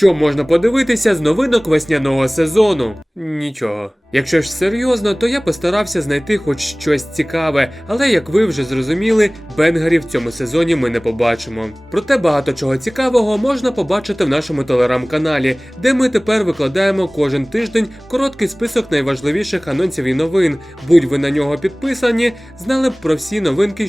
Що можна подивитися з новинок весняного сезону? Нічого. Якщо ж серйозно, то я постарався знайти хоч щось цікаве, але як ви вже зрозуміли, бенгерів в цьому сезоні ми не побачимо. Проте багато чого цікавого можна побачити в нашому телеграм-каналі, де ми тепер викладаємо кожен тиждень короткий список найважливіших анонсів і новин. Будь ви на нього підписані, знали б про всі новинки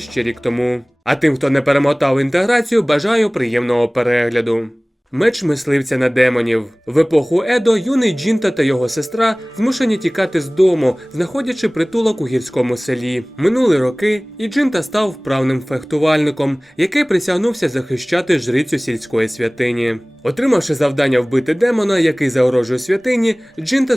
ще рік тому. А тим, хто не перемотав інтеграцію, бажаю приємного перегляду. Меч мисливця на демонів. В епоху Едо юний Джінта та його сестра змушені тікати з дому, знаходячи притулок у гірському селі. Минули роки, і Джинта став вправним фехтувальником, який присягнувся захищати жрицю сільської святині. Отримавши завдання вбити демона, який загрожує святині, Джинта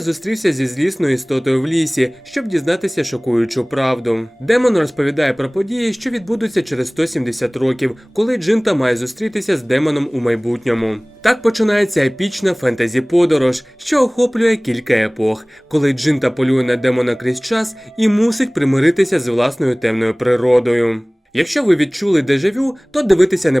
зустрівся зі злісною істотою в лісі, щоб дізнатися шокуючу правду. Демон розповідає про події, що відбудуться через 170 років, коли Джинта має зустрітися з демоном у майбутньому. Так починається епічна фентезі-подорож, що охоплює кілька епох, коли Джинта полює на демона крізь час і мусить примиритися з власною темною природою. Якщо ви відчули дежавю, то дивитися не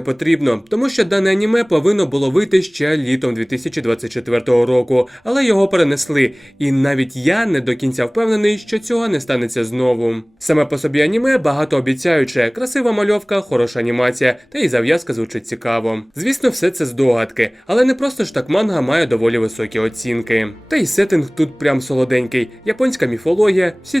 потрібно, тому що дане аніме повинно було вийти ще літом 2024 року, але його перенесли, і навіть я не до кінця впевнений, що цього не станеться знову. Саме по собі аніме багатообіцяюче, красива мальовка, хороша анімація, та й зав'язка звучить цікаво. Звісно, все це здогадки, але не просто ж так манга має доволі високі оцінки. Та й сеттинг тут прям солоденький, японська міфологія, всі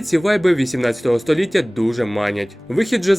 ці вайби 18 століття дуже манять. Вихід же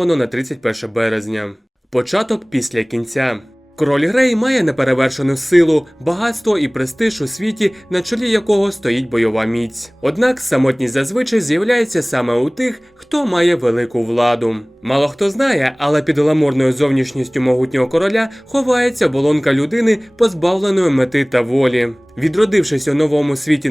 заплановано на 31 березня. Початок після кінця. Король Грей має неперевершену силу, багатство і престиж у світі, на чолі якого стоїть бойова міць. Однак самотність зазвичай з'являється саме у тих, хто має велику владу. Мало хто знає, але під гламурною зовнішністю могутнього короля ховається оболонка людини, позбавленої мети та волі. Відродившись у новому світі,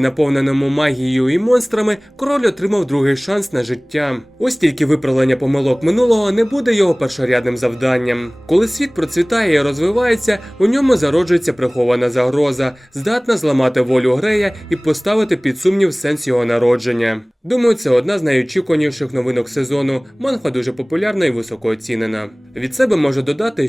наповненому магією і монстрами, король отримав другий шанс на життя. Ось тільки виправлення помилок минулого не буде його першорядним завданням. Коли світ процвітає і розвивається, у ньому зароджується прихована загроза, здатна зламати волю Грея і поставити під сумнів сенс його народження. Думаю, це одна з найочікуваніших новинок сезону. Манхва дуже популярна і високо оцінена. Від себе можу додати,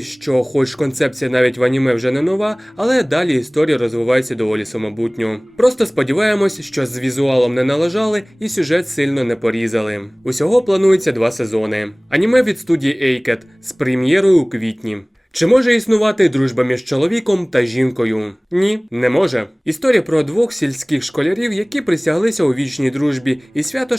що, хоч концепція навіть в аніме вже не нова, але далі історія розвивається доволі самобутньо. Просто сподіваємось, що з візуалом не належали і сюжет сильно не порізали. Усього планується два сезони. Аніме від студії Eiket з прем'єрою у квітні. Чи може існувати дружба між чоловіком та жінкою? Ні, не може. Історія про двох сільських школярів, які присяглися у вічній дружбі і свято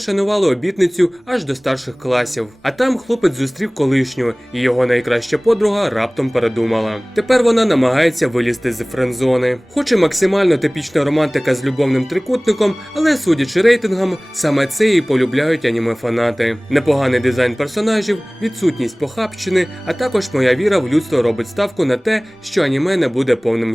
шанували обітницю аж до старших класів. А там хлопець зустрів колишню, і його найкраща подруга раптом передумала. Тепер вона намагається вилізти з френдзони. Хоч і максимально типічна романтика з любовним трикутником, але судячи рейтингам, саме це і полюбляють аніме фанати. Непоганий дизайн персонажів, відсутність похабщини, а також моя віра в людство робить ставку на те, що аніме не буде повним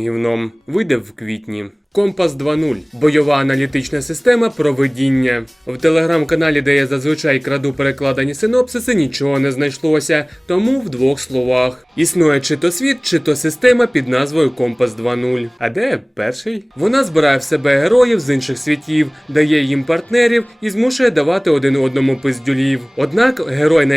гівном. Вийде в квітні. Компас 2.0. Бойова аналітична система проведіння. В телеграм-каналі, де я зазвичай краду перекладені синопсиси, нічого не знайшлося, тому в двох словах. Існує чи то світ, чи то система під назвою Компас 2.0. А де перший? Вона збирає в себе героїв з інших світів, дає їм партнерів і змушує давати один одному пиздюлів. Однак герой на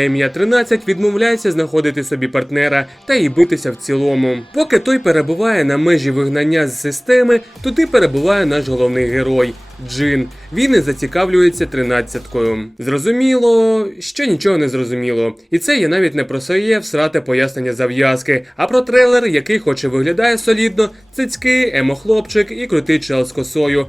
ім'я 13 відмовляється знаходити собі партнера та й битися в цілому. Поки той перебуває на межі вигнання з системи, туди перебуває наш головний герой. Джин. Він і зацікавлюється тринадцяткою. Зрозуміло, ще нічого не зрозуміло. І це я навіть не про своє всрате пояснення зав'язки, а про трейлер, який хоч і виглядає солідно, цицьки, емо-хлопчик і крутий чел з косою,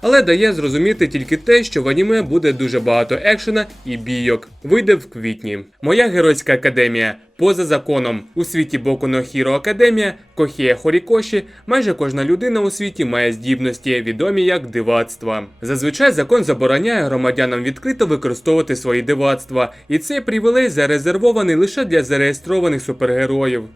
але дає зрозуміти тільки те, що в аніме буде дуже багато екшена і бійок. Вийде в квітні. Моя геройська академія. Поза законом, у світі Боку но Хіро Академія, Кохія Хорікоші, майже кожна людина у світі має здібності, відомі як дивацтва. Зазвичай закон забороняє громадянам відкрито використовувати свої дивацтва, і цей привілей зарезервований лише для зареєстрованих супергероїв.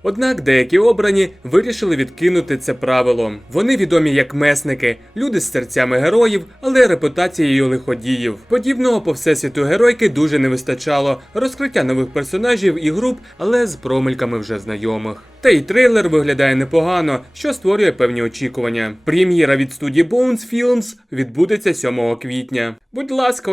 Однак деякі обрані вирішили відкинути це правило. Вони відомі як месники, люди з серцями героїв, але репутацією лиходіїв. Подібного по всесвіту геройки дуже не вистачало, розкриття нових персонажів і груп, але з промельками вже знайомих. Та й трейлер виглядає непогано, що створює певні очікування. Прем'єра від студії Bones Films відбудеться 7 квітня. Будь ласка,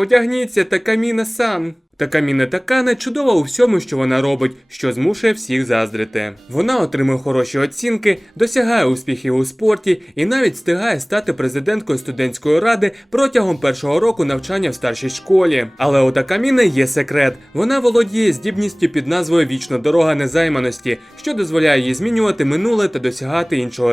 одягніться та каміна сан. Такаміне Такане чудова у всьому, що вона робить, що змушує всіх заздрити. Вона отримує хороші оцінки, досягає успіхів у спорті і навіть встигає стати президенткою студентської ради протягом першого року навчання в старшій школі. Але у Такаміне є секрет: вона володіє здібністю під назвою Вічна дорога незайманості, що дозволяє їй змінювати минуле та досягати іншого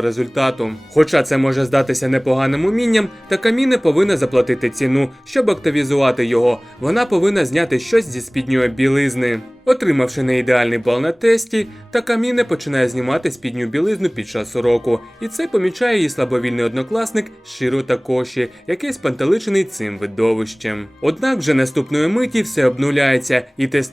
результату. Хоча це може здатися непоганим умінням, Такаміне повинна заплатити ціну, щоб активізувати його. Вона повинна зняти щось зі спідньої білизни. Отримавши неідеальний бал на тесті, Такаміне починає знімати спідню білизну під час уроку, і це помічає її слабовільний однокласник Широ Такоші, який спантеличений цим видовищем. Однак вже наступної миті все обнуляється, і тест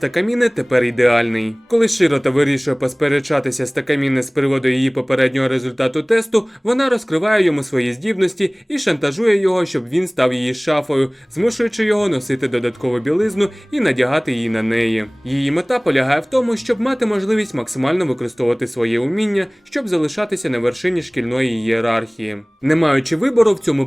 Такаміне тепер ідеальний. Коли Широта вирішує посперечатися з Такаміне з приводу її попереднього результату тесту, вона розкриває йому свої здібності і шантажує його, щоб він став її шафою, змушуючи його носити додаткову білизну і надягати її на неї. Її мета полягає в тому, щоб мати можливість максимально використовувати своє уміння, щоб залишатися на вершині шкільної ієрархії. Не маючи вибору в цьому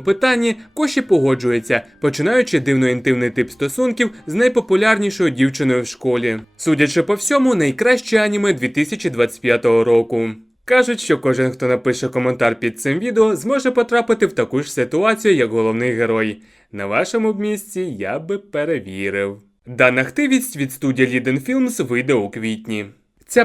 питанні, Коші погоджується, починаючи дивно інтимний тип стосунків з найпопулярнішою дівчиною в школі. Судячи по всьому, найкраще аніме 2025 року. Кажуть, що кожен, хто напише коментар під цим відео, зможе потрапити в таку ж ситуацію, як головний герой. На вашому місці я би перевірив. Дана активість від студії Liden Films вийде у квітні. Ця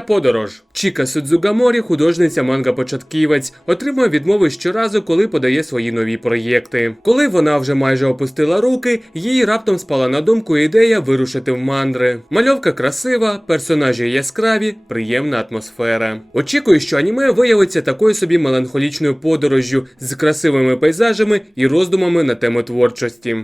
подорож. Чіка Судзугаморі, художниця манга-початківець, отримує відмови щоразу, коли подає свої нові проєкти. Коли вона вже майже опустила руки, їй раптом спала на думку ідея вирушити в мандри. Мальовка красива, персонажі яскраві, приємна атмосфера. Очікую, що аніме виявиться такою собі меланхолічною подорожжю з красивими пейзажами і роздумами на тему творчості.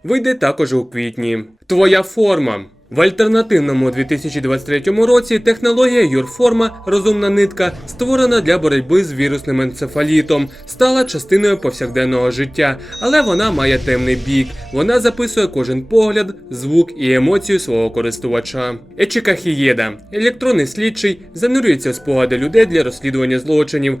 Вийде також у квітні. Твоя форма. В альтернативному 2023 році технологія Юрформа розумна нитка, створена для боротьби з вірусним енцефалітом, стала частиною повсякденного життя, але вона має темний бік. Вона записує кожен погляд, звук і емоцію свого користувача. Ечіка Хієда, електронний слідчий, занурюється в спогади людей для розслідування злочинів,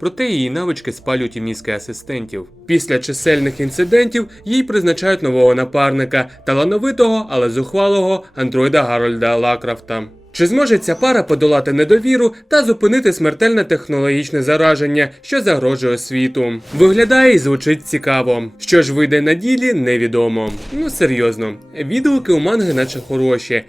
проте її навички спалюють і мізки асистентів. Після чисельних інцидентів їй призначають нового напарника, талановитого, але зухвалого андроїда Гарольда Лакрафта. Чи зможе ця пара подолати недовіру та зупинити смертельне технологічне зараження, що загрожує світу? Виглядає і звучить цікаво. Що ж вийде на ділі, невідомо. Ну серйозно, відгуки у манги наче хороші,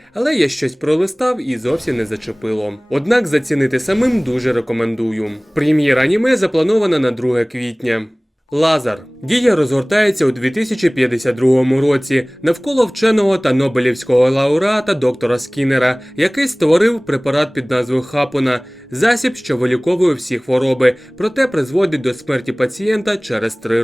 але я щось пролистав і зовсім не зачепило. Однак зацінити самим дуже рекомендую. Прем'єра аніме запланована на 2 квітня. Лазар. Дія розгортається у 2052 році навколо вченого та Нобелівського лауреата доктора Скіннера, який створив препарат під назвою Хапуна, засіб, що виліковує всі хвороби, проте призводить до смерті пацієнта через 3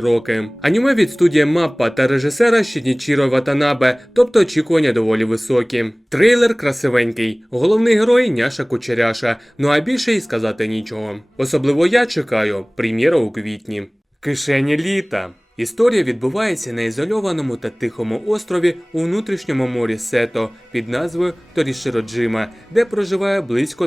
роки. Аніме від студії Маппа та режисера Шінічіро Ватанабе, тобто очікування доволі високі. Трейлер красивенький, головний герой няша кучеряша, ну а більше й сказати нічого. Особливо я чекаю прем'єра у квітні. Кишені літа. Історія відбувається на ізольованому та тихому острові у внутрішньому морі Сето під назвою Торішироджима, де проживає близько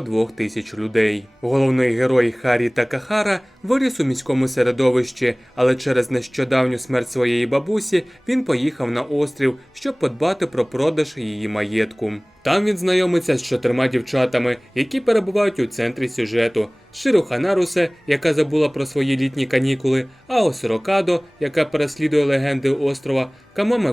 двох тисяч людей. Головний герой Харі Такахара виріс у міському середовищі, але через нещодавню смерть своєї бабусі він поїхав на острів, щоб подбати про продаж її маєтку. Там він знайомиться з чотирма дівчатами, які перебувають у центрі сюжету: Ширу Ханарусе, яка забула про свої літні канікули, Ао Сирокадо, яка переслідує легенди острова, Камама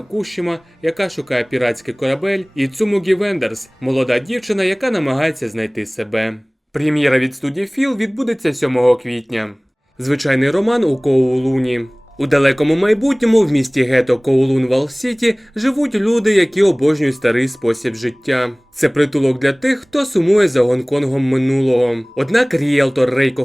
Кушіма, яка шукає піратський корабель, і Цумугі Вендерс, молода дівчина, яка намагається знайти себе. Прем'єра від студії Філ відбудеться 7 квітня. Звичайний роман у Коулуні. У далекому майбутньому в місті гето Коулун Вал Сіті живуть люди, які обожнюють старий спосіб життя. Це притулок для тих, хто сумує за Гонконгом минулого. Однак ріелтор Рейко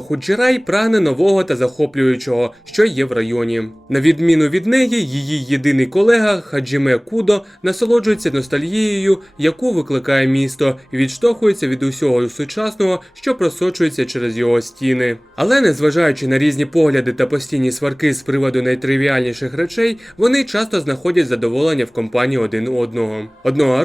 Худжирай прагне нового та захоплюючого, що є в районі. На відміну від неї, її єдиний колега Хаджіме Кудо насолоджується ностальгією, яку викликає місто, і відштовхується від усього сучасного, що просочується через його стіни. Але незважаючи на різні погляди та постійні сварки з приводу найтривіальніших речей, вони часто знаходять задоволення в компанії один одного. Одного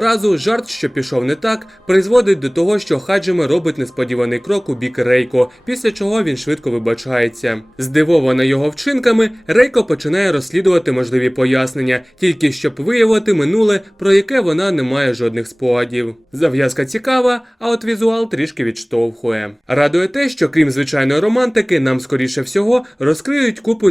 разу жарт, що пішов не так, призводить до того, що Хаджиме робить несподіваний крок у бік Рейко, після чого він швидко вибачається. Здивована його вчинками, Рейко починає розслідувати можливі пояснення, тільки щоб виявити минуле, про яке вона не має жодних спогадів. Зав'язка цікава, а от візуал трішки відштовхує. Радує те, що крім звичайної романтики, нам скоріше всього розкриють купу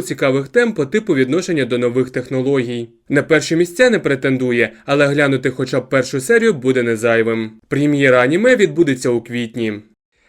цікавих тем по типу відношення до нових технологій. На перші місця не претендує, але глянути хоча б першу серію буде не зайвим. Прем'єра аніме відбудеться у квітні.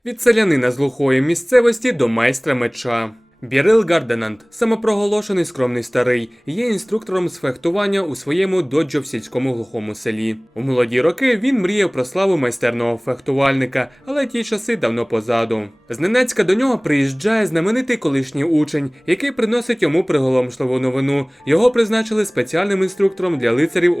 Від селянина з глухої місцевості до майстра меча. Бірил Гарденант, самопроголошений скромний старий, є інструктором з фехтування у своєму доджо в сільському глухому селі. У молоді роки він мріяв про славу майстерного фехтувальника, але ті часи давно позаду. Зненацька до нього приїжджає знаменитий колишній учень, який приносить йому приголомшливу новину. Його призначили спеціальним інструктором для лицарів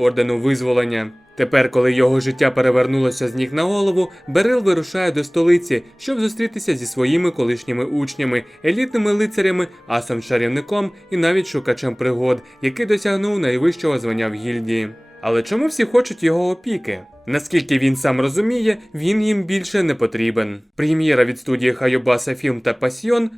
ордену визволення. Тепер, коли його життя перевернулося з ніг на голову, Берил вирушає до столиці, щоб зустрітися зі своїми колишніми учнями, елітними лицарями, асом чарівником і навіть шукачем пригод, який досягнув найвищого звання в гільдії. Але чому всі хочуть його опіки? Наскільки він сам розуміє, він їм більше не потрібен. Прем'єра від студії Хайобаса Фільм та Пасьйон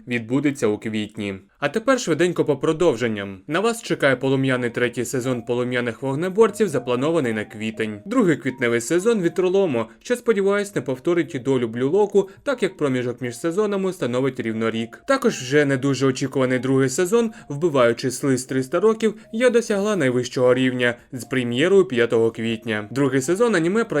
відбудеться у квітні. А тепер швиденько по продовженням. На вас чекає полум'яний третій сезон полум'яних вогнеборців, запланований на квітень. Другий квітневий сезон вітролому, що сподіваюсь не повторить долю блюлоку, так як проміжок між сезонами становить рівно рік. Також вже не дуже очікуваний другий сезон, вбиваючи слиз 300 років, я досягла найвищого рівня з прем'єрою 5 квітня. Другий сезон аніме, про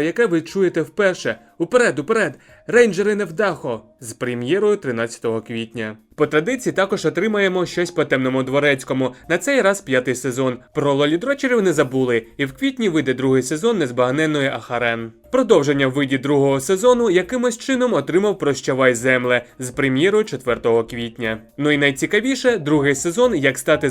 яке ви чуєте вперше. Уперед, уперед! Рейнджери Невдахо з прем'єрою 13 квітня. По традиції також отримаємо щось по темному дворецькому. На цей раз п'ятий сезон. Про лолідрочерів не забули, і в квітні вийде другий сезон незбагненної Ахарен. Продовження в виді другого сезону якимось чином отримав Прощавай земле з прем'єрою 4 квітня. Ну і найцікавіше, другий сезон, як стати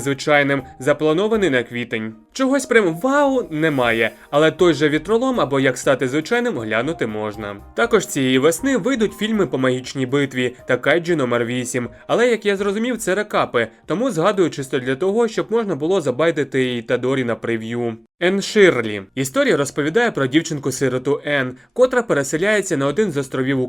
звичайним, запланований на квітень. Чогось прям вау немає, але той же вітролом або як стати звичайним глянути можна. Також цієї весни вийдуть фільми по магічній битві та Кайджі номер 8 але як я зрозумів, це рекапи, тому згадую чисто для того, щоб можна було забайтити і Тадорі на прев'ю. Ен Ширлі. Історія розповідає про дівчинку-сироту Ен, котра переселяється на один з островів у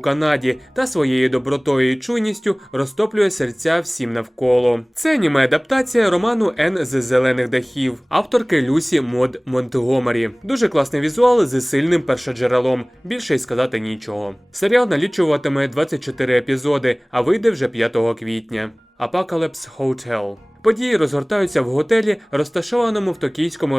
Канаді та своєю добротою і чуйністю розтоплює серця всім навколо. Це аніме адаптація роману Ен з зелених дахів, авторки Люсі Мод Монтгомері. Дуже класний візуал з сильним першоджерелом. Більше й сказати нічого. Серіал налічуватиме 24 епізоди, а вийде вже 5 квітня. Apocalypse Hotel. Події розгортаються в готелі, розташованому в токійському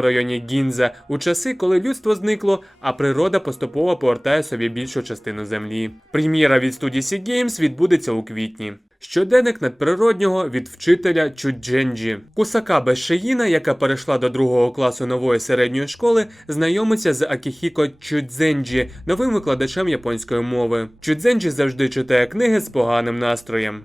районі Гінза, у часи, коли людство зникло, а природа поступово повертає собі більшу частину землі. Прем'єра від студії Sea Games відбудеться у квітні. Щоденник надприроднього від вчителя Чудженджі. Кусакабе Шиїна, яка перейшла до другого класу нової середньої школи, знайомиться з Акіхіко Чудзенджі, новим викладачем японської мови. Чудзенджі завжди читає книги з поганим настроєм.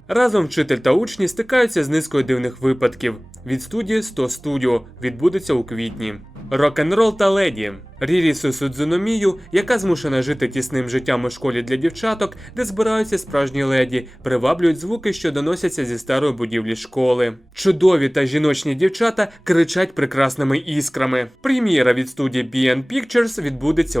Разом вчитель та учні стикаються з низкою дивних випадків. Від студії 100 Studio відбудеться у квітні. Рок-н-рол та леді. Рірісу Судзуномію, яка змушена жити тісним життям у школі для дівчаток, де збираються справжні леді, приваблюють звуки, що доносяться зі старої будівлі школи. Чудові та жіночні дівчата кричать прекрасними іскрами. Прем'єра від студії BN Pictures відбудеться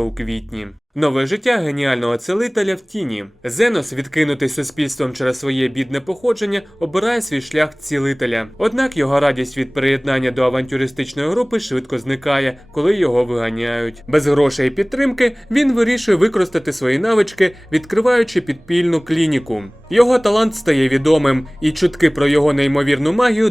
у квітні. Нове життя геніального целителя в тіні. Зенос, відкинутий суспільством через своє бідне походження, обирає свій шлях цілителя. Однак його радість від приєднання до авантюристичної групи швидко зникає, коли його виганяють. Без грошей і підтримки він вирішує використати свої навички, відкриваючи підпільну клініку. Його талант стає відомим, і чутки про його неймовірну магію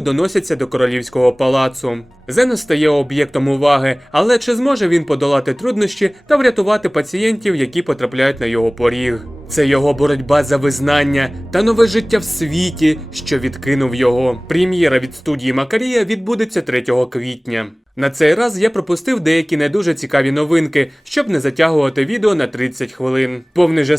доносяться до королівського палацу. Зенос стає об'єктом уваги, але чи зможе він подолати труднощі та врятувати пацієнтів, які потрапляють на його поріг? Це його боротьба за визнання та нове життя в світі, що відкинув його. Прем'єра від студії Макарія відбудеться 3 квітня. На цей раз я пропустив деякі не дуже цікаві новинки, щоб не затягувати відео на 30 хвилин. Повний же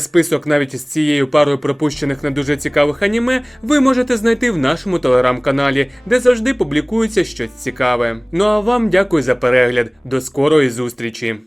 список навіть із цією парою пропущених не дуже цікавих аніме ви можете знайти в нашому телеграм-каналі, де завжди публікується щось цікаве. Ну а вам дякую за перегляд. До скорої зустрічі!